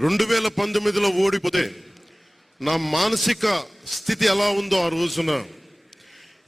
రెండు వేల పంతొమ్మిదిలో ఓడిపోతే నా మానసిక స్థితి ఎలా ఉందో ఆ రోజున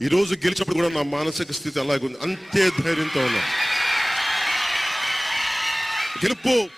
ఈరోజు గెలిచినప్పుడు కూడా నా మానసిక స్థితి అలాగే ఉంది. అంతే ధైర్యంతో ఉన్నా. గెలుపు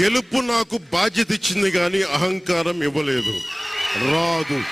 గెలుపు నాకు బాధ్యత ఇచ్చింది కానీ అహంకారం ఇవ్వలేదు. రాదు.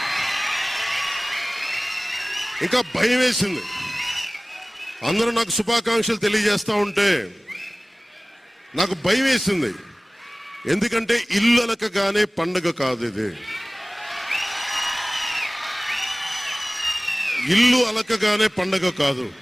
ఇంకా భయం వేసింది. అందరూ నాకు శుభాకాంక్షలు తెలియజేస్తూ ఉంటే నాకు భయం వేసింది. ఎందుకంటే ఇల్లు అలకగానే పండగ కాదు ఇది. ఇల్లు అలకగానే పండగ కాదు.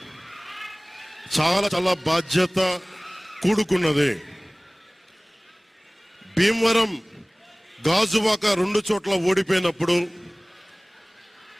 చాలా చాలా బాధ్యత కూడుకున్నది. భీమవరం గాజువాక రెండు చోట్ల ఓడిపోయినప్పుడు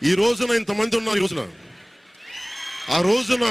ఈ రోజున ఇంతమంది ఉన్నారు ఈ రోజున. ఆ రోజున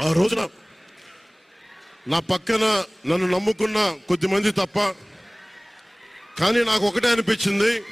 ఆ రోజున నా పక్కన నన్ను నమ్ముకున్న కొద్దిమంది తప్ప కానీ నాకు ఒకటే అనిపించింది.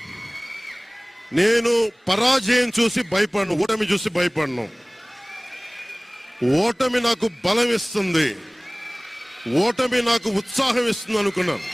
నేను పరాజయం చూసి భయపడను ఓటమి చూసి భయపడను. ఓటమి నాకు బలం ఇస్తుంది ఓటమి నాకు ఉత్సాహం ఇస్తుంది అనుకున్నాను.